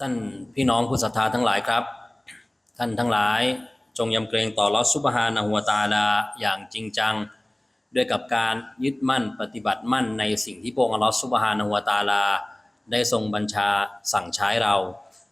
ท่านพี่น้องผู้ศรัทธาทั้งหลายครับ ท่านทั้งหลายจงยำเกรงต่อลอสุบฮานะฮูวตาลาอย่างจริงจัง ด้วยกับการยึดมั่นปฏิบัติมั่นในสิ่งที่พระองค์อัลอสุบฮานะฮูวตาลา ได้ทรงบัญชาสั่งใช้เรา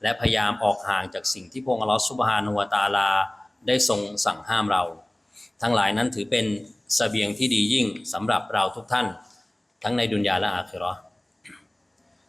และพยายามออกห่างจากสิ่งที่พระองค์อัลอสุบฮานะฮูวตาลา ได้ทรงสั่งห้ามเรา ทั้งหลายนั้นถือเป็นเสบียงที่ดียิ่งสำหรับเราทุกท่าน ทั้งในดุนยาและอาคิราะ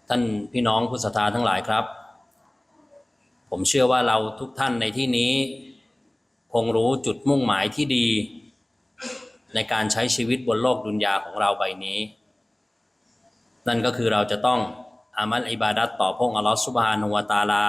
ท่านพี่น้องผู้ศรัทธาทั้งหลายครับ ผมเชื่อว่าเราทุกท่านในที่นี้ คงรู้จุดมุ่งหมายที่ดี ในการใช้ชีวิตบนโลกดุนยาของเราใบนี้ นั่นก็คือเราจะต้องอามัลอิบาดัตต่อพระองค์อัลลอฮฺสุบฮานุวะตาลา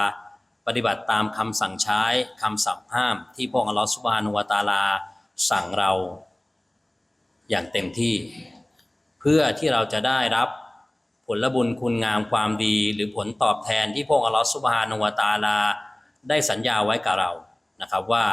ปฏิบัติตามคำสั่งใช้คำสั่งห้าม ที่พระองค์อัลลอฮฺสุบฮานุวะตาลา สั่งเราอย่างเต็มที่ เพื่อที่เราจะได้รับผลบุญคุณงามความดี หรือผลตอบแทนที่พระองค์อัลลอฮฺสุบฮานุวะตาลา ได้สัญญาไว้กับเรานะครับว่า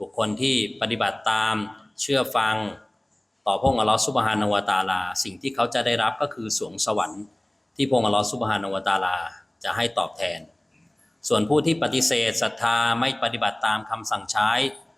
บุคคลที่ปฏิบัติตามเชื่อฟังต่อพงอัลลอฮฺสุบฮานุวตาลา สิ่งที่เขาจะได้รับก็คือสวงสวรรค์ ที่พงอัลลอฮฺสุบฮานุวตาลาจะให้ตอบแทน ส่วนผู้ที่ปฏิเสธศรัทธาไม่ปฏิบัติตามคำสั่งใช้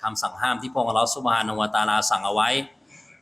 คำสั่งห้ามที่พงอัลลอฮฺสุบฮานุวตาลาสั่งเอาไว้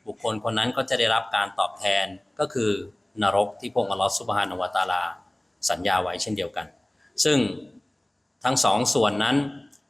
บุคคลคนนั้นก็จะได้รับการตอบแทนก็คือนรกที่พงอัลลอฮฺสุบฮานุวตาลา สัญญาไว้เช่นเดียวกัน ซึ่ง ทั้งสองส่วนนั้น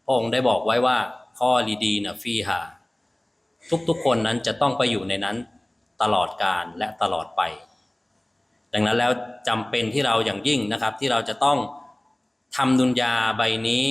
พระองค์ได้บอกไว้ว่าข้อลีดีนะฟีฮาทุกๆคนนั้นจะต้องไปอยู่ในนั้นตลอดกาลและตลอดไป ดังนั้นแล้วจำเป็นที่เราอย่างยิ่งนะครับที่เราจะต้องทำดุนยาใบนี้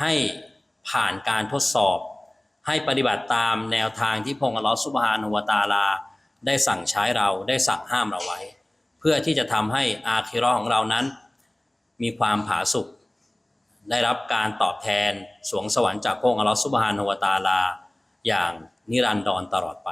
ให้ผ่านการทดสอบ ให้ปฏิบัติตามแนวทางที่พงค์อัลอสุบฮานุวตาลา ได้สั่งใช้เราได้สั่งห้ามเราไว้ เพื่อที่จะทำให้อาคิราะห์ของเรานั้น มีความผาสุก ได้รับการตอบแทนสวงสวรรค์จากพระองค์อัลลอฮฺสุบฮานุวตาลา อย่างนิรันดรตลอดไป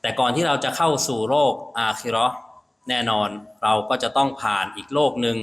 แต่ก่อนที่เราจะเข้าสู่โลกอาคิราะห์แน่นอนเราก็จะต้องผ่านอีกโลกหนึ่ง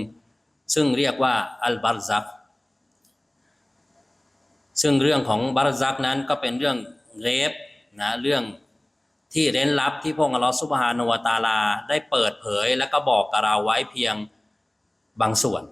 ซึ่งเรียกว่าอัลบารซักซึ่งเรื่องของบารซักนั้นก็เป็นเรื่องเรฟนะเรื่องที่เร้นลับที่พระองค์อัลลอฮฺสุบฮานุวตาลา ได้เปิดเผยและก็บอกกับเราไว้เพียงบางส่วน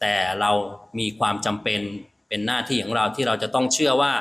แต่เรามีความจำเป็นเป็นหน้าที่ของเราที่เราจะต้องเชื่อว่า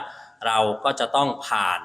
เราก็จะต้องผ่าน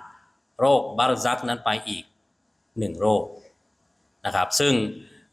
โรคบารซักนั้นไปอีกหนึ่งโรคนะครับ ซึ่ง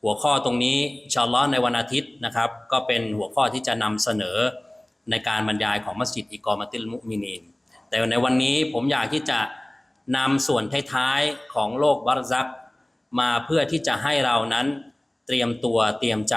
หัวข้อตรงนี้ชาอัลอฮ์ในวันอาทิตย์นะครับ ก็เป็นหัวข้อที่จะนำเสนอในการบรรยายของมัสยิดอิกอมาติลมุมินีนแต่ในวันนี้ผมอยากที่จะนำส่วนท้ายๆของโลกบารซักมาเพื่อที่จะให้เรานั้นเตรียมตัวเตรียมใจ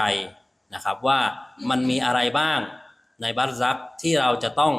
นะครับว่ามันมีอะไรบ้างในบารซักที่เราจะต้อง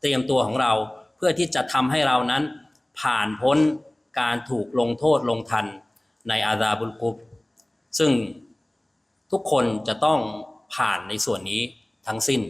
เตรียมตัวของเรา เพื่อที่จะทำให้เรานั้นผ่านพ้นการถูกลงโทษลงทันในอาซาบุลกุบซึ่งทุกคนจะต้องผ่านในส่วนนี้ทั้งสิ้น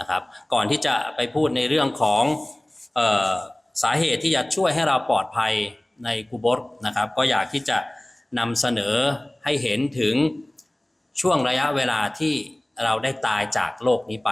นะครับ ก่อนที่จะไปพูดในเรื่องของออสาเหตุที่จะช่วยให้เราปลอดภัยในกุบรนะครับ ก็อยากที่จะนำเสนอให้เห็นถึง ช่วงระยะเวลาที่เราได้ตายจากโลกนี้ไป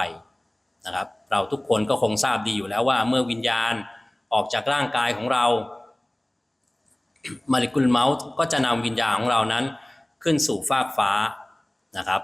นะครับ เราทุกคนก็คงทราบดีอยู่แล้วว่าเมื่อวิญญาณออกจากร่างกายของเรามาลิกุลเมาส์ก็จะนำวิญญาณของเรานั้นขึ้นสู่ฟากฟ้านะครับ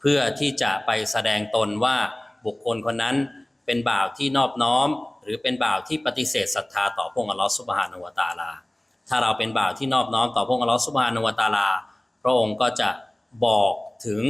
เพื่อที่จะไปแสดงตนว่าบุคคลคนนั้นเป็นบ่าวที่นอบน้อม หรือเป็นบ่าวที่ปฏิเสธศรัทธาต่อพระองค์อัลลอฮฺสุบฮานุวตาลา ถ้าเราเป็นบ่าวที่นอบน้อมต่อพระองค์อัลลอฮฺสุบฮานุวตาลา พระองค์ก็จะ บอกถึง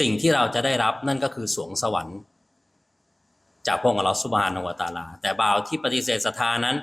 สิ่งที่เราจะได้รับนั่นก็คือสวงสวรรค์ จากพระองค์อัลลอฮฺสุบฮานุวตาลา แต่บ่าวที่ปฏิเสธศรัทธานั้น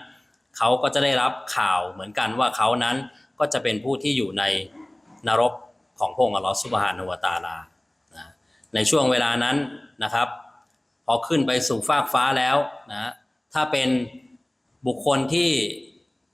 เขาก็จะได้รับข่าวเหมือนกันว่าเขานั้นก็จะเป็นผู้ที่อยู่ในนรกของพระองค์อัลลอฮฺสุบฮานุวตาลานะในช่วงเวลานั้นนะครับ พอขึ้นไปสู่ฟากฟ้าแล้วนะถ้าเป็นบุคคลที่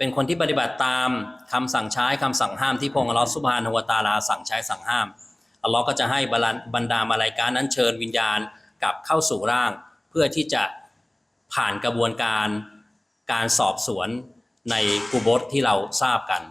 เป็นคนที่ปฏิบัติตามคำสั่งใช้คำสั่งห้ามที่พงค์อัลลอฮฺสุบฮานุวตาลาสั่งใช้สั่งห้ามอัลลอฮ์ก็จะให้บรรดามาลายการนั้นเชิญวิญญาณกลับเข้าสู่ร่าง เพื่อที่จะผ่านกระบวนการการสอบสวนในกุโบสที่เราทราบกัน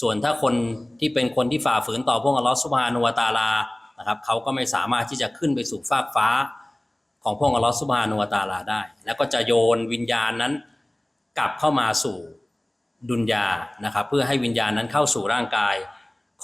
ส่วนถ้าคนที่เป็นคนที่ฝ่าฝืนต่อพระองค์อัลลอฮฺสุบฮานุวตาลานะครับเขาก็ไม่สามารถที่จะขึ้นไปสู่ฟากฟ้าของพระองค์อัลลอฮฺสุบฮานุวตาลาได้ แล้วก็จะโยนวิญญาณนั้นกลับเข้ามาสู่ ดุนยานะครับเพื่อให้วิญญาณนั้นเข้าสู่ร่างกาย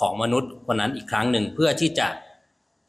ของมนุษย์คนนั้นอีกครั้งหนึ่งเพื่อที่จะ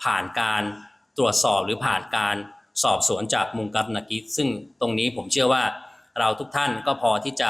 ผ่านการตรวจสอบหรือผ่านการสอบสวนจากมุงกัตนากิซึ่งตรงนี้ผมเชื่อว่าเราทุกท่านก็พอที่จะ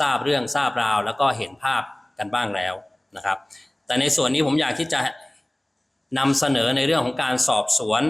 ทราบเรื่องทราบราว แล้วก็เห็นภาพกันบ้างแล้วนะครับ แต่ในส่วนนี้ผมอยากที่จะนำเสนอในเรื่องของการสอบสวน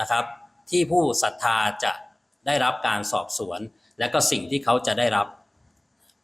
นะครับ ที่ผู้ศรัทธาจะได้รับการสอบสวน และก็สิ่งที่เขาจะได้รับ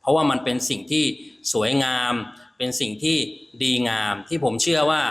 ราะว่ามันเป็นสิ่งที่สวยงาม เป็นสิ่งที่ดีงาม ที่ผมเชื่อว่า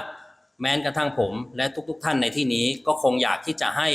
แม้กระทั่งผมและทุกๆทท่านในที่นี้ก็คงอยากที่จะให้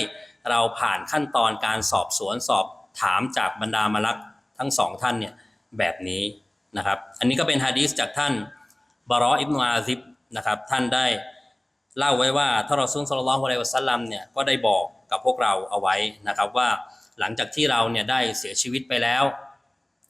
เราผ่านขั้นตอนการสอบสวนสอบถามจากบรรดามาลักทั้งสองท่านเนี่ยแบบนี้นะครับ อันนี้ก็เป็นฮะดีษจากท่านบารออิบนาซิบนะครับท่านได้เล่าไว้ว่าท่านรอซูลสุลลัลลอฮุอะลัยวะสัลลัมเนี่ยก็ได้บอกกับพวกเราเอาไว้นะครับว่าหลังจากที่เราเนี่ยได้เสียชีวิตไปแล้ว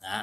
นะ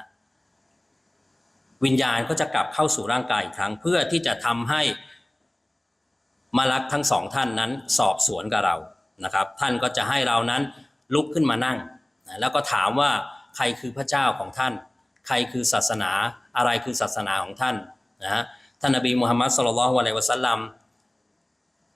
วิญญาณก็จะกลับเข้าสู่ร่างกายอีกครั้ง เพื่อที่จะทำให้มาลักทั้งสองท่านนั้นสอบสวนกับเรานะครับ ท่านก็จะให้เรานั้นลุกขึ้นมานั่ง แล้วก็ถามว่าใครคือพระเจ้าของท่าน ใครคือศาสนาอะไรคือศาสนาของท่านนะฮะท่านนบีมุฮัมมัดสุลลัลฮุอะลัยวะสัลลัม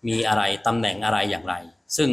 มีอะไรตำแหน่งอะไรอย่างไร ซึ่ง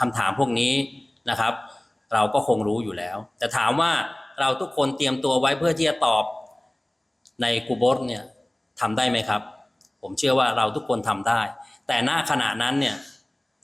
คำถามพวกนี้นะครับ เราก็คงรู้อยู่แล้ว แต่ถามว่าเราทุกคนเตรียมตัวไว้เพื่อที่จะตอบ ในกูโบสเนี่ยทำได้ไหมครับ ผมเชื่อว่าเราทุกคนทำได้ แต่หน้าขณะนั้นเนี่ย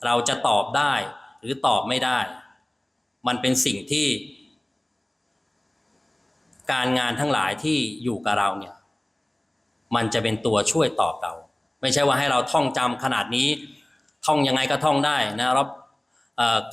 เราจะตอบได้หรือตอบไม่ได้ มันเป็นสิ่งที่ การงานทั้งหลายที่อยู่กับเราเนี่ย มันจะเป็นตัวช่วยตอบเรา ไม่ใช่ว่าให้เราท่องจำขนาดนี้ ท่องยังไงก็ท่องได้นะครับ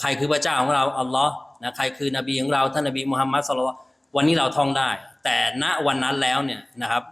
ใครคือพระเจ้าของเราอัลลอฮ์นะใครคือนบีของเราท่านนบีมุฮัมมัดสุลลัลวันนี้เราท่องได้ แต่ณวันนั้นแล้วเนี่ยนะครับ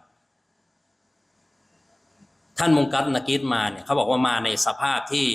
ท่านมงกัตนากิดมาเนี่ยเขาบอกว่ามาในสภาพที่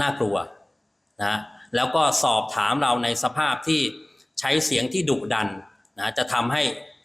น่ากลัวนะแล้วก็สอบถามเราในสภาพที่ใช้เสียงที่ดุดันนะจะทำให้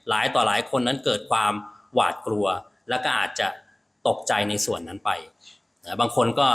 หลายต่อหลายคนนั้นเกิดความหวาดกลัว แล้วก็อาจจะตกใจในส่วนนั้นไปนะบางคนก็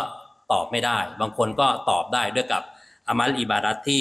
ตอบไม่ได้ บางคนก็ตอบได้ด้วยกับอามัลอิบาดัตที่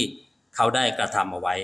เขาได้กระทำเอาไว้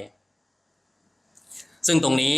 ซึ่งตรงนี้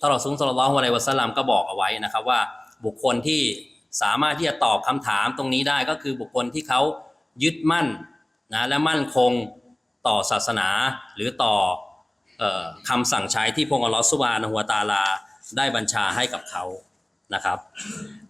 ท่านรอซูลสุลลัลลอฮุอะลัยวะสัลลัมก็บอกเอาไว้นะครับว่าบุคคลที่สามารถที่จะตอบคำถามตรงนี้ได้ก็คือบุคคลที่เขายึดมั่นนะและมั่นคงต่อศาสนาหรือต่ออคำสั่งใช้ที่พงค์อัลลอฮฺซุบานะฮูวตาลาได้บัญชาให้กับเขานะครับ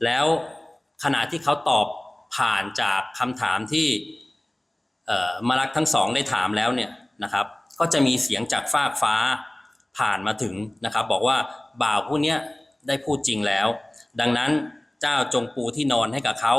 แล้วขณะที่เขาตอบผ่านจากคำถามที่มารักทั้งสองได้ถามแล้วเนี่ยนะครับ ก็จะมีเสียงจากฟากฟ้า ผ่านมาถึงนะครับบอกว่าบ่าวผู้เนี้ยได้พูดจริงแล้ว ดังนั้นเจ้าจงปูที่นอนให้กับเขา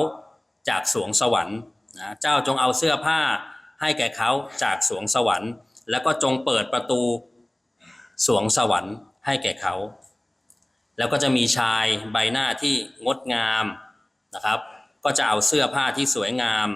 จากสวงสวรรค์นะเจ้าจงเอาเสื้อผ้าให้แก่เขาจากสวงสวรรค์ แล้วก็จงเปิดประตูสวงสวรรค์ให้แก่เขา แล้วก็จะมีชายใบหน้าที่งดงามนะครับ ก็จะเอาเสื้อผ้าที่สวยงาม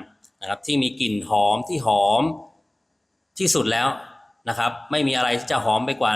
นะครับที่มีกลิ่นหอมที่หอมที่สุดแล้วนะครับ ไม่มีอะไรที่จะหอมไปกว่า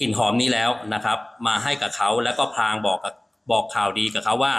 กลิ่นหอมนี้แล้วนะครับ มาให้กับเขาแล้วก็พลางบอกกับบอกข่าวดีกับเขาว่า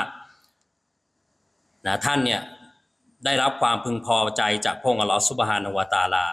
นะท่านเนี่ยได้รับความพึงพอใจจากพระองค์อัลลอฮฺซุบฮานะฮูวตาลา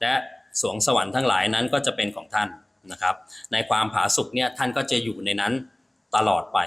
และสวงสวรรค์ทั้งหลายนั้นก็จะเป็นของท่านนะครับ ในความผาสุกเนี่ยท่านก็จะอยู่ในนั้นตลอดไป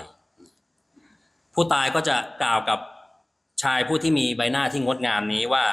ผู้ตายก็จะกล่าวกับชายผู้ที่มีใบหน้าที่งดงามนี้ว่า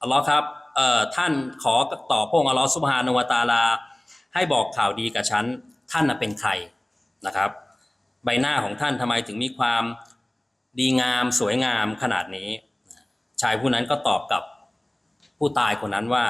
อัลลอฮ์ครับเอ่อท่านขอต่อพระองค์อัลลอฮ์ซุบฮานะฮูวตาลา ให้บอกข่าวดีกับฉันท่านเป็นใครนะครับ ใบหน้าของท่านทำไมถึงมีความดีงามสวยงามขนาดนี้ ชายผู้นั้นก็ตอบกับผู้ตายคนนั้นว่า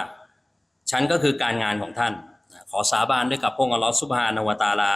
ฉันก็คือการงานของท่าน ขอสาบานด้วยกับพระองค์อัลลอฮฺซุบฮานาวตาลา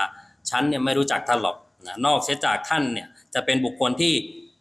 ฉันเนี่ยไม่รู้จักท่านหรอกนะนอกเสียจากท่านเนี่ยจะเป็นบุคคลที่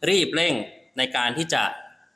รีบเร่งในการที่จะ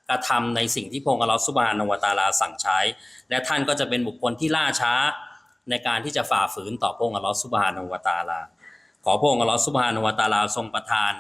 กระทำในสิ่งที่พระองค์อัลลอฮฺซุบฮานาวตาลาสั่งใช้ และท่านก็จะเป็นบุคคลที่ล่าช้า ในการที่จะฝ่าฝืนต่อพระองค์อัลลอฮฺซุบฮานาวะตาลา ขอพระองค์อัลลอฮฺซุบฮานาวะตาลาทรงประทาน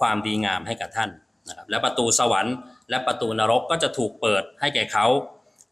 ความดีงามให้กับท่านนะครับและประตูสวรรค์และประตูนรกก็จะถูกเปิดให้แก่เขา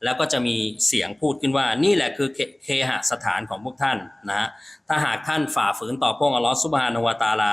แล้วก็จะมีเสียงพูดขึ้นว่า นี่แหละคือเคเคหสถานของพวกท่านนะฮะถ้าหากท่านฝ่าฝืนต่อพระองค์อัลลอฮฺซุบฮานาวะตาลา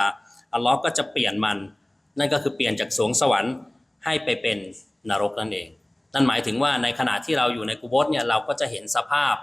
อัลลอฮ์ก็จะเปลี่ยนมัน นั่นก็คือเปลี่ยนจากสวงสวรรค์ให้ไปเป็นนรกนั่นเองนั่นหมายถึงว่าในขณะที่เราอยู่ในกุโบสเนี่ยเราก็จะเห็นสภาพ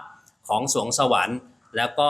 ของสวงสวรรค์ แล้วก็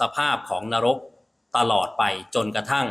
สภาพของนรกตลอดไปจนกระทั่ง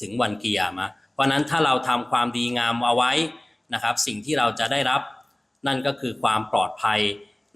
ถึงวันกิยามะ เพราะนั้นถ้าเราทำความดีงามเอาไว้นะครับ สิ่งที่เราจะได้รับนั่นก็คือความปลอดภัย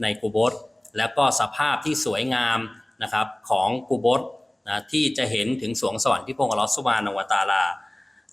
ในกุโบสแล้วก็สภาพที่สวยงามนะครับของกุโบสนะที่จะเห็นถึงสวงสวรรค์ที่พระองค์อัลอฮฺซุบานะฮูวตาลา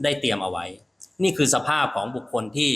ได้เตรียมเอาไว้ นี่คือสภาพของบุคคลที่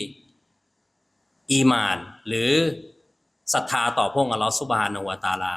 อีมาน หรือ ศรัทธาต่อพระองค์อัลลอฮฺซุบฮานูวตาลา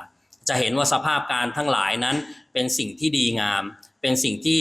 จะเห็นว่าสภาพการทั้งหลายนั้นเป็นสิ่งที่ดีงาม เป็นสิ่งที่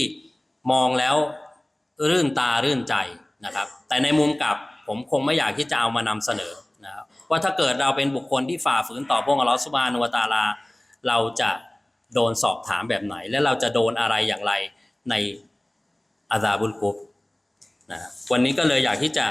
มองแล้วรื่นตารื่นใจนะครับ แต่ในมุมกลับผมคงไม่อยากที่จะเอามานำเสนอนะครับว่าถ้าเกิดเราเป็นบุคคลที่ฝ่าฝืนต่อพระองค์อัลลอฮฺซุบฮานูวตาลา เราจะโดนสอบถามแบบไหน และเราจะโดนอะไรอย่างไรในอาซาบุลกุบนะวันนี้ก็เลยอยากที่จะ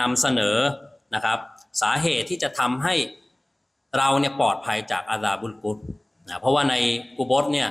นำเสนอนะครับ สาเหตุที่จะทำให้ เราเนี่ยปลอดภัยจากอาซาบุลกุบนะเพราะว่าในกุบตเนี่ย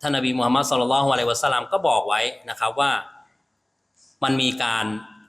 ท่านนบีมุฮัมมัดสุลลัลลอฮุอะลัยวะสัลลัมก็บอกไว้นะครับว่ามันมีการ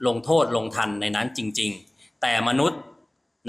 ลงโทษลงทันในนั้นจริง ๆ แต่มนุษย์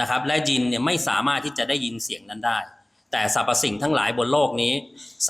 นะครับและยินเนี่ยไม่สามารถที่จะได้ยินเสียงนั้นได้ แต่สรรพสิ่งทั้งหลายบนโลกนี้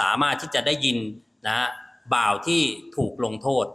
สามารถที่จะได้ยินนะบ่าวที่ถูกลงโทษ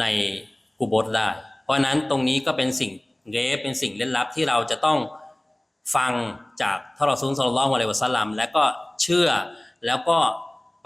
ในกุบตได้ เพราะนั้นตรงนี้ก็เป็นสิ่งเกฟเป็นสิ่งเล่นลับที่เราจะต้อง ฟังจากท่านรอซูลสลลัลลอฮุอะลัยวะสัลลัมและก็เชื่อแล้วก็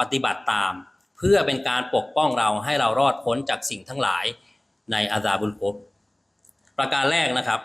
ปฏิบัติตาม เพื่อเป็นการปกป้องเราให้เรารอดพ้นจากสิ่งทั้งหลายในอาซาบุลกบประการแรกนะครับ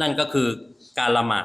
นั่นก็คือการละหมาด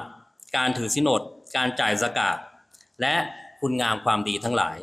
การถือสินอดการจ่ายสกาดและคุณงามความดีทั้งหลาย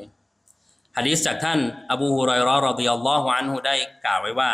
ฮะดีษจากท่านอบูฮุไรเราะห์รอฎิยัลลอฮุอันฮุได้กล่าวไว้ว่า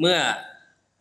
เมื่อ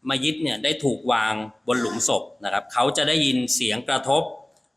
มัยิดเนี่ยได้ถูกวางบนหลุมศพนะครับ เขาจะได้ยินเสียงกระทบ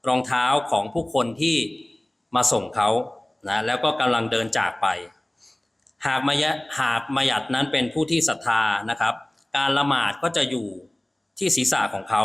รองเท้าของผู้คนที่มาส่งเขานะแล้วก็กำลังเดินจากไป หากมายะหากมายัดนั้นเป็นผู้ที่ศรัทธานะครับ การละหมาดก็จะอยู่ที่ศีรษะของเขา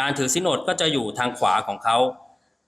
การถือสินอดก็จะอยู่ทางขวาของเขา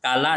การละ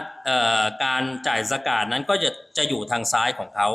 การจ่ายสกาดนั้นก็จะจะอยู่ทางซ้ายของเขา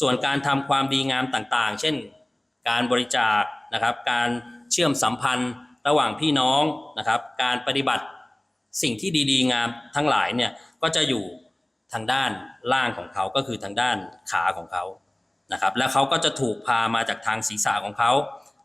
ส่วนการทำความดีงามต่างๆ เช่น การบริจาคนะครับการ เชื่อมสัมพันธ์ระหว่างพี่น้องนะครับ การปฏิบัติสิ่งที่ดีๆงามทั้งหลายเนี่ยก็จะอยู่ทางด้านล่างของเขาก็คือทางด้านขาของเขานะครับ แล้วเขาก็จะถูกพามาจากทางศีรษะของเขา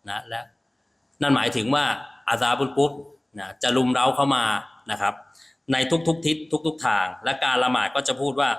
นะและนั่นหมายถึงว่าอาซาบุลกุบนะจะลุมเร้าเข้ามานะครับ ในทุกๆทิศทุก ๆ ทาง และการละหมาดก็จะพูดว่า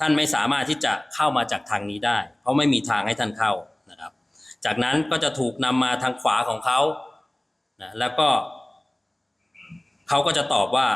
ท่านไม่สามารถที่จะเข้ามาจากทางนี้ได้ เพราะไม่มีทางให้ท่านเข้านะครับ จากนั้นก็จะถูกนำมาทางขวาของเขานะแล้วก็เขาก็จะตอบว่า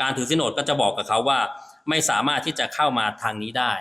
การถือสินอดก็จะบอกกับเขาว่า ไม่สามารถที่จะเข้ามาทางนี้ได้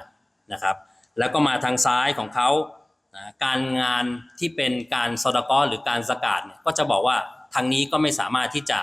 นะครับ แล้วก็มาทางซ้ายของเขานะการงานที่เป็นการซดกอหรือการสกาดเนี่ยก็จะบอกว่าทางนี้ก็ไม่สามารถที่จะ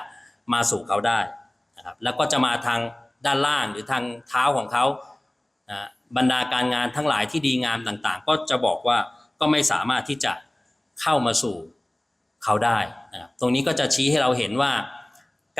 มาสู่เขาได้นะครับแล้วก็จะมาทางด้านล่างหรือทางเท้าของเขานะบรรดาการงานทั้งหลายที่ดีงามต่างๆ ก็จะบอกว่า ก็ไม่สามารถที่จะเข้ามาสู่เขาได้นะครับตรงนี้ก็จะชี้ให้เราเห็นว่า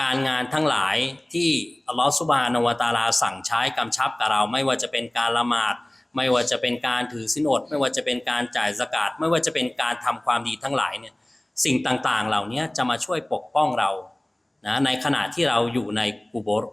การงานทั้งหลายที่อัลลอฮฺสุบานวตาลาสั่งใช้กำชับกับเรา ไม่ว่าจะเป็นการละหมาด ไม่ว่าจะเป็นการถือสินอด ไม่ว่าจะเป็นการจ่ายสกาดไม่ว่าจะเป็นการทำความดีทั้งหลายเนี่ยสิ่งต่างๆเหล่านี้จะมาช่วยปกป้องเรานะในขณะที่เราอยู่ในกูโบร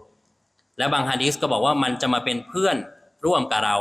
และบางฮะดีษก็บอกว่ามันจะมาเป็นเพื่อนร่วมกับเรา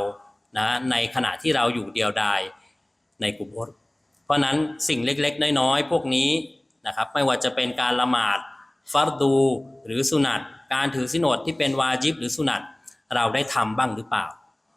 นะในขณะที่เราอยู่เดียวดาย ในกูโบรเพราะนั้นสิ่งเล็กๆ น้อยๆ พวกนี้นะครับไม่ว่าจะเป็นการละหมาดฟัรดูหรือสุนัตการถือสินอดที่เป็นวาจิบหรือสุนัตเราได้ทำบ้างหรือเปล่า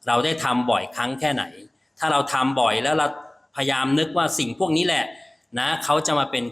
เราได้ทำบ่อยครั้งแค่ไหน ถ้าเราทำบ่อยแล้วเราพยายามนึกว่าสิ่งพวกนี้แหละนะเขาจะมาเป็น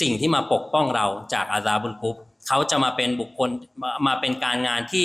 สิ่งที่มาปกป้องเราจากอาซาบุลกุบเขาจะมาเป็นบุคคลมาเป็นการงานที่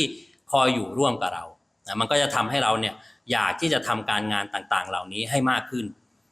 คอยอยู่ร่วมกับเรานะมันก็จะทำให้เราเนี่ย อยากที่จะทำการงานต่างๆ เหล่านี้ให้มากขึ้น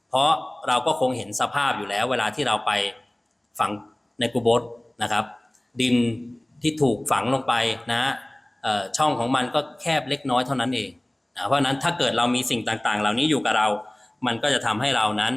เพราะเราก็คงเห็นสภาพอยู่แล้ว เวลาที่เราไปฝังในกุโบสนะครับ ดินที่ถูกฝังลงไปนะช่องของมันก็แคบเล็กน้อยเท่านั้นเองนะเพราะนั้นถ้าเกิดเรามีสิ่งต่างๆ เหล่านี้อยู่กับเรา มันก็จะทำให้เรานั้น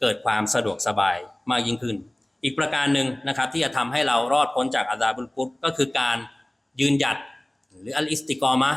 เกิดความสะดวกสบายมากยิ่งขึ้น อีกประการหนึ่งนะครับที่จะทำให้เรารอดพ้นจากอาซาบุลกุบก็คือการยืนหยัดหรืออัลอิสติกอมะ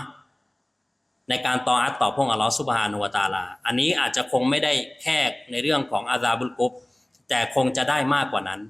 ในการต่ออัตต่อพงอัลลอฮฺซุบฮานุวตาลา อันนี้อาจจะคงไม่ได้แค่ในเรื่องของอาซาบุลกุบแต่คงจะได้มากกว่านั้น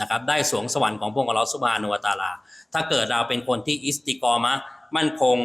นะครับได้สวงสวรรค์ของพงอัลลอฮฺซุบฮานุวตาลา ถ้าเกิดเราเป็นคนที่อิสติกอมะมั่นคง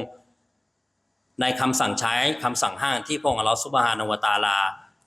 ในคำสั่งใช้คำสั่งห้ามที่พงอัลลอฮฺซุบฮานุวตาลา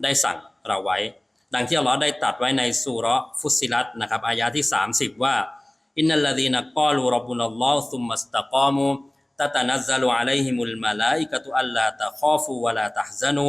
ได้สั่งเราไว้ ดังที่อัลลอฮ์ได้ตัดไว้ในสุเราะห์ฟุสซิลัตนะครับอายะที่ 30 ว่าอินนัลลดีนกอลูรับบุนัลลอฮ์ซุมมัสตะกามู ตะตะนัซซะลูอะลัยฮิมุลมาลาอิกะตุอัลลาตะคอฟูวะลาตะฮซานู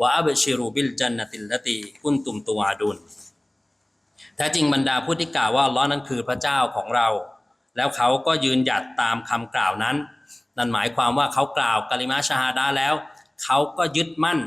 วะอับชิรูบิลจันนติลลตีกุนตุมตูอาดุนแท้จริงบรรดาผู้ที่กล่าวว่าลลอฮ์นั้นคือพระเจ้าของเรา แล้วเขาก็ยืนหยัดตามคำกล่าวนั้น นั่นหมายความว่าเขากล่าวกะลิมาชาฮาดาแล้ว เขาก็ยึดมั่น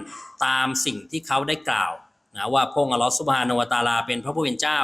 ตามสิ่งที่เขาได้กล่าวนะว่าพงค์อัลลอฮฺสุบฮานุวตาลาเป็นพระผู้เป็นเจ้า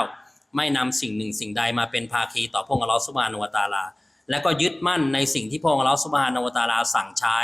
ไม่นำสิ่งหนึ่งสิ่งใดมาเป็นภาคีต่อพงค์อัลลอฮฺสุบฮานุวตาลา และก็ยึดมั่นในสิ่งที่พระองค์อัลลอฮฺสุบฮานวตาลาสั่งใช้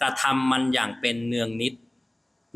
กระทำมันอย่างเป็นเนืองนิด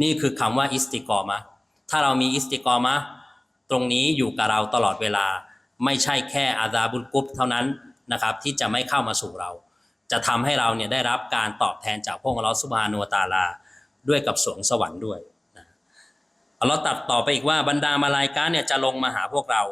นี่คือคำว่าอิสติกอมะถ้าเรามีอิสติกอมะตรงนี้อยู่กับเราตลอดเวลา ไม่ใช่แค่อาซาบุลกุบเท่านั้นนะครับที่จะไม่เข้ามาสู่เรา จะทำให้เราเนี่ยได้รับการตอบแทนจากพระองค์อัลลอฮฺสุบฮานวตาลาด้วยกับสวงสวรรค์ด้วยนะอัลลอฮ์ตัดต่อไปอีกว่าบรรดามาลายกาเนี่ยจะลงมาหาพวกเรา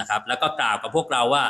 นะครับ แล้วก็กล่าวกับพวกเราว่า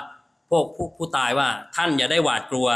พวกผู้ผู้ตายว่าท่านอย่าได้หวาดกลัว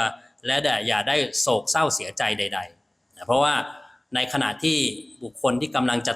และอย่าได้โศกเศร้าเสียใจใดๆนะเพราะว่าในขณะที่บุคคลที่กำลังจะ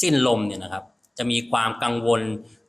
สิ้นลมเนี่ยนะครับ จะมีความกังวล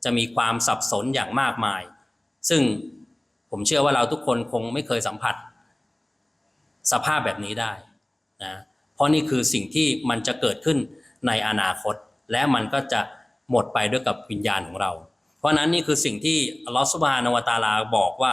จะมีความสับสนอย่างมากมาย ซึ่งผมเชื่อว่าเราทุกคนคงไม่เคยสัมผัส สภาพแบบนี้ได้นะเพราะนี่คือสิ่งที่มันจะเกิดขึ้นในอนาคต และมันก็จะหมดไปด้วยกับวิญญาณของเรา เพราะนั้นนี่คือสิ่งที่อัลลอฮฺสุบฮานวตาลาบอกว่า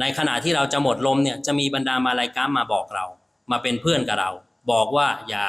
ในขณะที่เราจะหมดลมเนี่ยจะมีบรรดามาลายกามมาบอกเรา มาเป็นเพื่อนกับเรา บอกว่าอย่า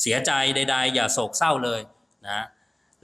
เสียใจใด ๆ อย่าโศกเศร้าเลยนะ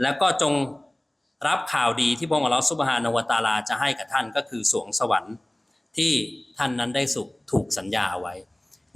แล้วก็จงรับข่าวดีที่พระองค์อัลลอฮฺสุบฮานวตาลาจะให้กับท่านก็คือสวงสวรรค์ที่ท่านนั้นได้สุขถูกสัญญาเอาไว้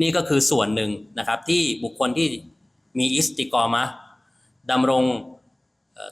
นี่ก็คือส่วนหนึ่งนะครับที่บุคคลที่มีอิสติกอมะดำรง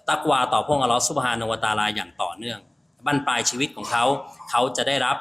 ตักวาต่อพระองค์อัลลอฮฺสุบฮานวตาลาอย่างต่อเนื่อง บั้นปลายชีวิตของเขา เขาจะได้รับ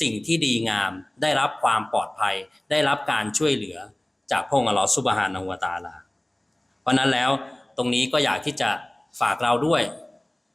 สิ่งที่ดีงาม ได้รับความปลอดภัย ได้รับการช่วยเหลือจากพระองค์อัลลอฮฺสุบฮานวตาลา เพราะนั้นแล้วตรงนี้ก็อยากที่จะฝากเราด้วย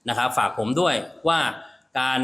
นะครับฝากผมด้วยว่าการ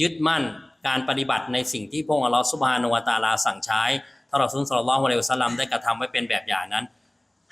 ยึดมั่นการปฏิบัติในสิ่งที่พระองค์อัลลอฮฺสุบฮานวตาลาสั่งใช้ถ้าเราสุนทรลลอฮุอะลัยฮิวะสัลลัมได้กระทำไว้เป็นแบบอย่างนั้น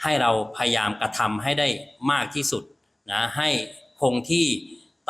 ให้เราพยายามกระทำให้ได้มากที่สุด นะให้คงที่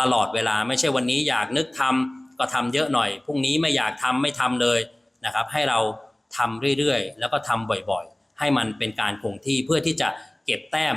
ตลอดเวลาไม่ใช่วันนี้อยากนึกทำก็ทำเยอะหน่อยพรุ่งนี้ไม่อยากทำไม่ทำเลยนะครับ ให้เราทำเรื่อยๆ แล้วก็ทำบ่อยๆ ให้มันเป็นการคงที่เพื่อที่จะเก็บแต้ม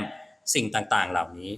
สิ่งต่างๆ เหล่านี้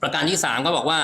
ประการที่สามก็บอกว่า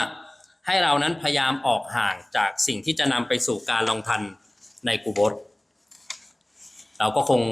ให้เรานั้นพยายามออกห่างจากสิ่งที่จะนำไปสู่การลงทันในกุโบสเราก็คง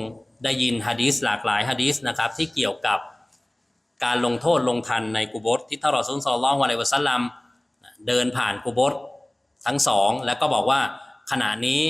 ได้ยินฮะดีสหลากหลายฮะดีสนะครับที่เกี่ยวกับ การลงโทษลงทันในกุโบสที่ท่านรอซูลซอลลัลลอฮุอะลัยฮิวะซัลลัมเดินผ่านกุโบสทั้งสองแล้วก็บอกว่าขณะนี้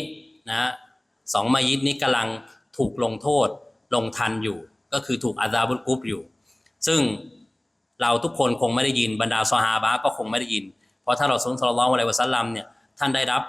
นะสองมายิดนี้กำลังถูกลงโทษลงทันอยู่ ก็คือถูกอาซาบุลกุบอยู่ ซึ่งเราทุกคนคงไม่ได้ยินบรรดาซอฮาบะก็คงไม่ได้ยิน เพราะถ้าเราสุนทรลลอฮุอะลัยฮิวะซัลลัมเนี่ยท่านได้รับ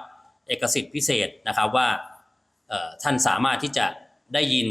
เอกสิทธิ์พิเศษนะครับว่าท่านสามารถที่จะได้ยิน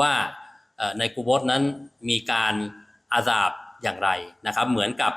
ว่าในกุโบสนั้นมีการ อาซาบอย่างไรนะครับ เหมือนกับ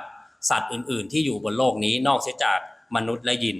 สัตว์อื่น ๆ ที่อยู่บนโลกนี้นอกเสียจากมนุษย์และยิน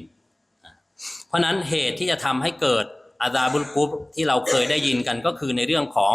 เพราะนั้นเหตุที่จะทำให้เกิดอาซาบุลกุบที่เราเคยได้ยินกันก็คือในเรื่องของ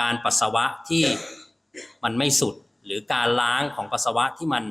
การปัสสาวะที่มันไม่สุด หรือการล้างของปัสสาวะที่มัน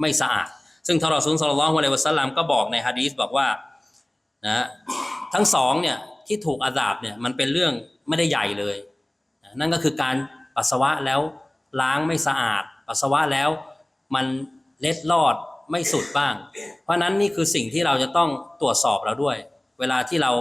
ไม่สะอาด ซึ่งทรอซุลสลลัลลอฮุอะลัยฮิวะสัลลัมก็บอกในฮะดีษบอกว่านะทั้งสองเนี่ยที่ถูกอาซาบเนี่ยมันเป็นเรื่องไม่ได้ใหญ่เลย นั่นก็คือการปัสสาวะแล้ว ล้างไม่สะอาด ปัสสาวะแล้วมันเล็ดลอดไม่สุดบ้าง เพราะนั้นนี่คือสิ่งที่เราจะต้องตรวจสอบเราด้วย เวลาที่เรา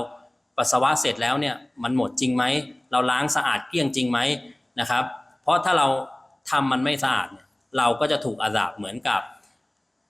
ปัสสาวะเสร็จแล้วเนี่ยมันหมดจริงไหม เราล้างสะอาดเกลี้ยงจริงไหมนะครับ เพราะถ้าเราทำมันไม่สะอาด เราก็จะถูกอาซาบเหมือนกับ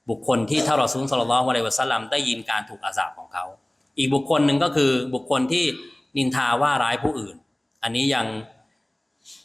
บุคคลที่ท่านรอซูลสลลัลลอฮุอะลัยฮิวะซัลลัมได้ยินการถูกอาซาบของเขา อีกบุคคลหนึ่งก็คือบุคคลที่นินทาว่าร้ายผู้อื่น อันนี้ยัง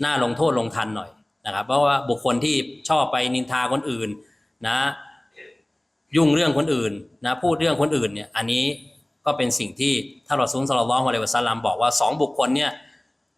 น่าลงโทษลงทันหน่อย นะครับ เพราะว่าบุคคลที่ชอบไปนินทาคนอื่นนะ ยุ่งเรื่องคนอื่นนะพูดเรื่องคนอื่นเนี่ยอันนี้ก็เป็นสิ่งที่ท่านรอซูลสลลลอฮุอะลัยวะซัลลัมบอกว่าสองบุคคลเนี่ย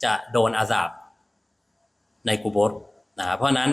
จะโดนอาซาบในกุโบสนะครับเพราะนั้น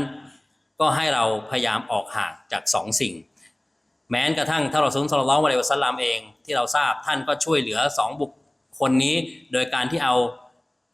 ก็ให้เราพยายามออกห่างจากสองสิ่ง แม้กระทั่งท่านรอซูลสลลลอฮุอะลัยวะซัลลัมเองที่เราทราบท่านก็ช่วยเหลือสองบุคคลนี้ โดยการที่เอา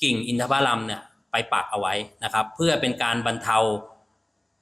กิ่งอินทผลัมเนี่ย ไปปักเอาไว้นะครับ เพื่อเป็นการบรรเทา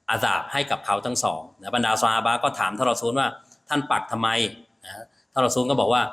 อาซาบให้กับเขาทั้งสองนะบรรดาซาบะก็ถามทารซูลว่าท่านปักทำไมนะทารซูลก็บอกว่า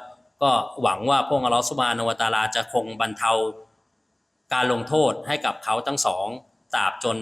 ก็หวังว่าพระองค์อัลลอฮฺซุบานะฮูวตาลาจะคงบรรเทาการลงโทษให้กับเขาทั้งสองตราบจน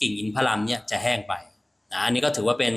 กิ่งอินทผลัมเนี่ยจะแห้งไปนะอันนี้ก็ถือว่าเป็น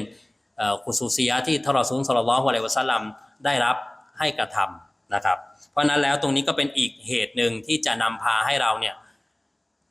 คุซูซียะที่ทารซูลศ็อลลัลอฮุอะลัยวะซัลลัมได้รับให้กระทำนะครับ เพราะนั้นแล้วตรงนี้ก็เป็นอีกเหตุหนึ่งที่จะนำพาให้เราเนี่ย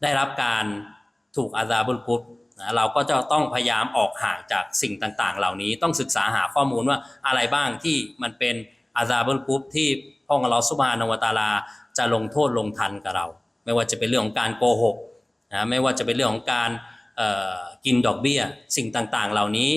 ได้รับการถูกอาซาบุลกุบนะเราก็จะต้องพยายามออกห่างจากสิ่งต่างๆ เหล่านี้ต้องศึกษาหาข้อมูลว่าอะไรบ้างที่มันเป็นอาซาบุลกุบที่พระองค์อัลลอฮฺซุบานวตาลาจะลงโทษลงทันกับเรา ไม่ว่าจะเป็นเรื่องของการโกหกนะไม่ว่าจะเป็นเรื่องของการกินดอกเบี้ย สิ่งต่างๆ เหล่านี้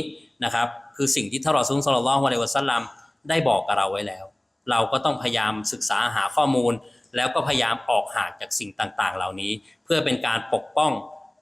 นะครับคือสิ่งที่ท่านรอซูลศ็อลลลอฮุอะลัยฮิวะซัลลัมได้บอกกับเราไว้แล้ว เราก็ต้องพยายามศึกษาหาข้อมูล แล้วก็พยายามออกห่างจากสิ่งต่างๆ เหล่านี้ เพื่อเป็นการปกป้อง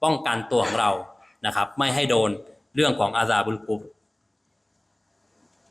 ป้องกันตัวของเรานะครับ ไม่ให้โดนเรื่องของอาซาบุลกุบ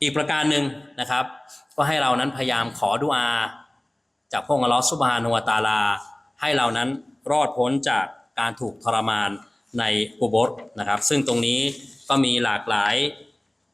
อีกประการหนึ่งนะครับ ก็ให้เรานั้นพยายามขอดุอา จากพระองค์อัลลอฮฺซุบฮานุวตาลา ให้เรานั้นรอดพ้นจากการถูกทรมานในกุบรนะครับ ซึ่งตรงนี้ก็มีหลากหลาย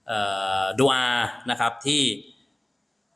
เอ่อดุอานะครับที่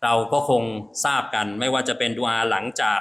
เราก็คงทราบกัน ไม่ว่าจะเป็นดุอาหลังจาก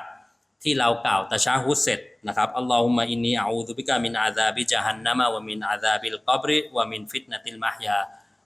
ที่เรากล่าวตะชาฮุดเสร็จนะครับอัลลอฮุมะอินนีอาอูซุบิกะมินอาซาบิจฮันนัมะวะมินอาซาบิลกับริวะมินฟิตนะติลมะฮยา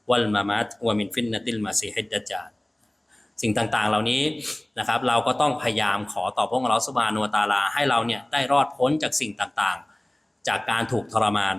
วัลมะมัตวะมินฟิตนะติลมาซีฮิดดัจจาสิ่งต่างๆเหล่านี้นะครับเราก็ต้องพยายามขอต่อพระองค์อัลเลาสุบานะฮูวตาลาให้เราเนี่ยได้รอดพ้นจากสิ่งต่างๆ จากการถูกทรมาน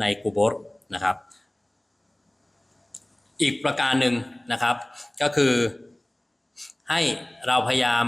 ในกุบรนะครับ อีกประการหนึ่งนะครับก็คือ ให้เราพยายาม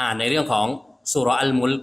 อ่านในเรื่องของสุรอัลมุลก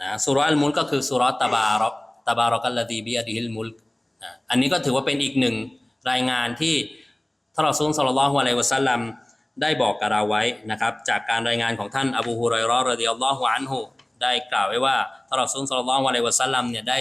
นะสุรอัลมุลกก็คือสุรตบารอกตบารอกัลลดีบีอดิฮิลมุลกนะอันนี้ก็ถือว่าเป็นอีกหนึ่งรายงานที่ท่านรอซูลศ็อลลัลฮุอะลัยวะซัลลัมได้บอกกับเราไว้นะครับ จากการรายงานของท่านอบูฮุไรราะห์รดิยัลลอฮุอันฮุได้กล่าวไว้ว่าท่านรอซูลศ็อลลัลฮุอะลัยวะซัลลัมเนี่ยได้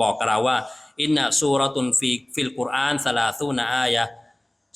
บอกกับเราว่าอินนะซูรตุนฟีฟิลกุรอานซะลาซูนะอายะ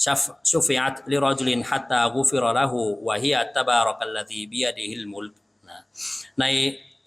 ชัฟชุฟิอัตลิรอจุลินฮัตตากุฟิรละหูวะฮิยะตะบารักัลลซีบิยะดิฮิลมุลกนะใน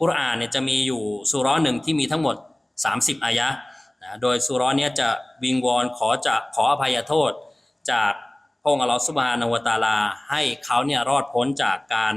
กุรอานเนี่ยจะมีอยู่ซูเราะห์หนึ่งที่มีทั้งหมด 30 อายะนะโดยซูเราะห์เนี้ยจะวิงวอนขอจะขออภัยโทษ จากพระองค์อัลลอฮฺซุบฮานะวะตาลา ให้เขาเนี่ยรอดพ้นจากการ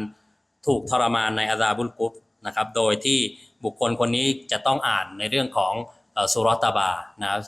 ถูกทรมานในอาซาบุลกุบนะครับโดยที่บุคคลคนนี้จะต้องอ่านในเรื่องของเอ่อสุรตะบานะครับ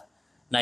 ใน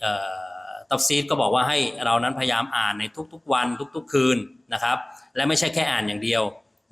เอ่อ ตัฟซีดก็บอกว่าให้เรานั้นพยายามอ่านในทุกๆวันทุกๆคืนนะครับ และไม่ใช่แค่อ่านอย่างเดียว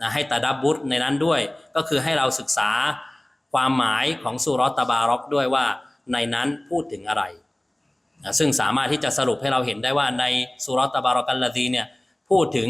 นะให้ตาดับบุตในนั้นด้วย ก็คือให้เราศึกษาความหมายของสุรตบารอกด้วยว่าในนั้นพูดถึงอะไรนะซึ่งสามารถที่จะสรุปให้เราเห็นได้ว่าในสุรตบารอกัลลาดีเนี่ยพูดถึง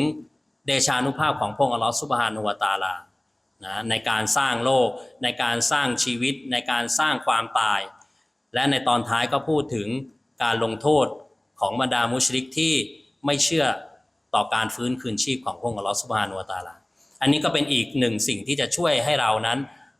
เดชานุภาพของพระองค์อัลลอฮฺซุบฮานุวตาลานะในการสร้างโลก ในการสร้างชีวิต ในการสร้างความตาย และในตอนท้ายก็พูดถึง การลงโทษของบรรดามุชริกที่ไม่เชื่อต่อการฟื้นคืนชีพของพระองค์อัลลอฮฺซุบฮานุวะตาลา อันนี้ก็เป็นอีกหนึ่งสิ่งที่จะช่วยให้เรานั้น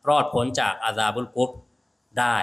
รอดพ้นจากอาซาบุลกุบได้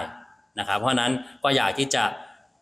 นะครับ เพราะฉะนั้นก็อยากที่จะ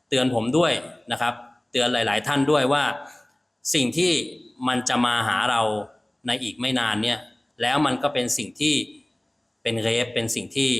เตือนผมด้วยนะครับ เตือนหลาย ๆ ท่านด้วยว่าสิ่งที่มันจะมาหาเราในอีกไม่นานเนี่ยแล้วมันก็เป็นสิ่งที่เป็นเรฟเป็นสิ่งที่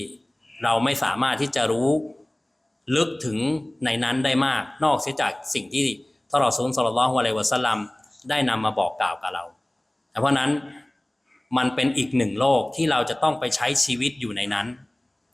เราไม่สามารถที่จะรู้ ลึกถึงในนั้นได้มาก นอกเสียจากสิ่งที่ทารอซูลสลลัลลอฮุอะลัยฮิวะซัลลัมได้นำมาบอกกล่าวกับเรา เพราะนั้นมันเป็นอีกหนึ่งโลกที่เราจะต้องไปใช้ชีวิตอยู่ในนั้น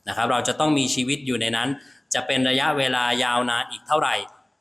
นะครับ เราจะต้องมีชีวิตอยู่ในนั้น จะเป็นระยะเวลายาวนานอีกเท่าไหร่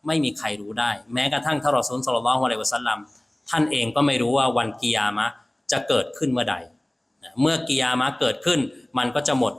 ไม่มีใครรู้ได้ แม้กระทั่งทารอซูลสลลัลลอฮุอะลัยฮิวะซัลลัมท่านเองก็ไม่รู้ว่าวันกิยามะจะเกิดขึ้นเมื่อใดนะเมื่อกิยามะเกิดขึ้น มันก็จะหมด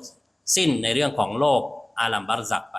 สิ้นในเรื่องของโลกอาลัมบารซักไป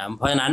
นะเพราะฉะนั้น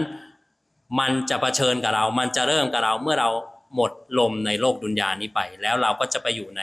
มันจะะเผชิญกับเรา มันจะเริ่มกับเราเมื่อเราหมดลมในโลกดุนยานี้ไป แล้วเราก็จะไปอยู่ใน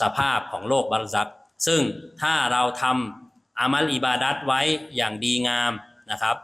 สภาพของโลกบารซัก ซึ่งถ้าเราทำอามัลอิบาดัตไว้อย่างดีงามนะครับ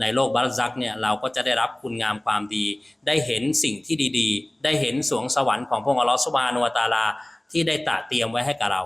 ในโลกบารซักเนี่ยเราก็จะได้รับคุณงามความดี ได้เห็นสิ่งที่ดีๆ ได้เห็นสวงสวรรค์ของพระองค์อัลลอฮฺซุบฮานุวตาลาที่ได้ตระเตรียมไว้ให้กับเรา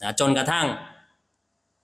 นะจนกระทั่ง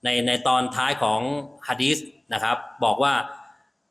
ในในตอนท้ายของฮะดีษนะครับ บอกว่า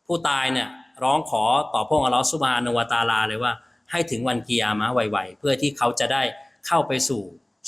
ผู้ตายเนี่ยร้องขอต่อพระองค์อัลลอฮฺซุบฮานุวตาลาเลยว่าให้ถึงวันกิยามะห์ไวๆเพื่อที่เขาจะได้เข้าไปสู่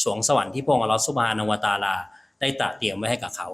สวงสวรรค์ที่พระองค์อัลลอฮฺซุบฮานุวตาลา ได้ตระเตรียมไว้ให้กับเขา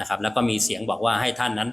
นะครับ แล้วก็มีเสียงบอกว่าให้ท่านนั้น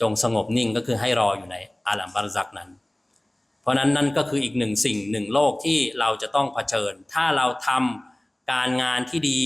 จงสงบนิ่งก็คือให้รออยู่ในอาลัมบารซักนั้น เพราะนั้นนั่นก็คืออีกหนึ่งสิ่งหนึ่งโลกที่เราจะต้องเผชิญ ถ้าเราทำการงานที่ดี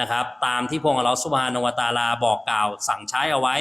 นะครับ ตามที่พระองค์อัลลอฮฺสุบฮานวตาลาบอกกล่าวสั่งใช้เอาไว้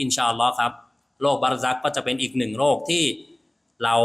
อินชาอัลลอฮ์ครับ โลกบารซักก็จะเป็นอีกหนึ่งโลกที่เรา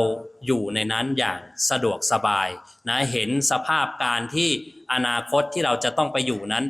อยู่ในนั้นอย่างสะดวกสบายนะเห็นสภาพการที่อนาคตที่เราจะต้องไปอยู่นั้น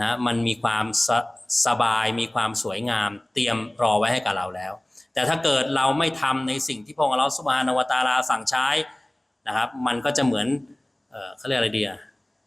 นะมันมีความสสบายมีความสวยงาม เตรียมรอไว้ให้กับเราแล้ว แต่ถ้าเกิดเราไม่ทำในสิ่งที่พงค์อัลลอฮฺสุบานวตาลาสั่งใช้นะครับ มันก็จะเหมือนเออเขาเรียกอะไรดีอะ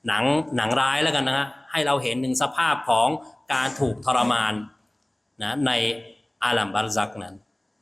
หนังหนังร้ายแล้วกันนะฮะให้เราเห็นหนึ่งสภาพของการถูกทรมานนะใน อาลัมบารซักนั้น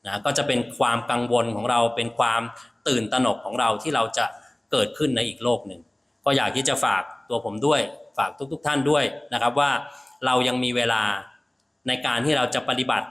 นะก็จะเป็นความกังวลของเราเป็นความตื่นตระหนกของเราที่เราจะเกิดขึ้นในอีกโลกหนึ่ง ก็อยากที่จะฝากตัวผมด้วยฝากทุกๆทท่านด้วยนะครับว่าเรายังมีเวลาในการที่เราจะปฏิบัติ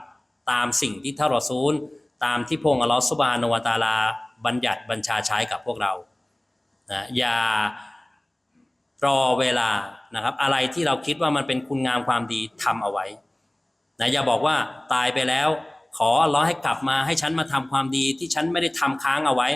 ตามสิ่งที่ท่ารอซูล ตามที่พงอัลลอฮฺสุบานวตาลา บัญญัติบัญชาใช้กับพวกเรานะอย่ารอเวลานะครับอะไรที่เราคิดว่ามันเป็นคุณงามความดีทำเอาไว้ นะอย่าบอกว่าตายไปแล้ว ขออัลเลอให้กลับมาให้ฉันมาทำความดีที่ฉันไม่ได้ทำค้างเอาไว้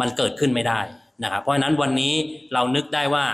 มันเกิดขึ้นไม่ได้นะครับเพราะฉะนั้นวันนี้เรานึกได้ว่า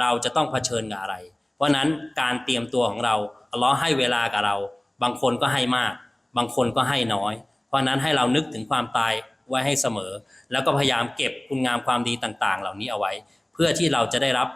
เราจะต้องเผชิญกับอะไร เพราะนั้นการเตรียมตัวของเราอัลเลอให้เวลากับเรา บางคนก็ให้มาก บางคนก็ให้น้อย เพราะนั้นให้เรานึกถึงความตายไว้ให้เสมอ แล้วก็พยายามเก็บคุณงามความดีต่างๆ เหล่านี้เอาไว้ เพื่อที่เราจะได้รับ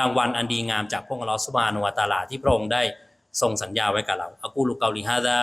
รางวัลอันดีงามจากพระองค์ลอฮฺซุบานวตาลาที่พระองค์ได้ ทรงสัญญาไว้กับเราอะกูลุกาลิฮะดะ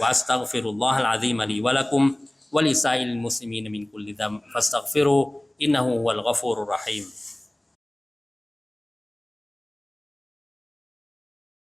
วะอัสตัฆฟิรุลลอฮะลอะซีมะลีวะละกุมวะลิซาอิลมุสลิมีนมินกุลลิซัมฟัสตัฆฟิรูอินนะฮูวัลกอฟูรุรเราะฮีม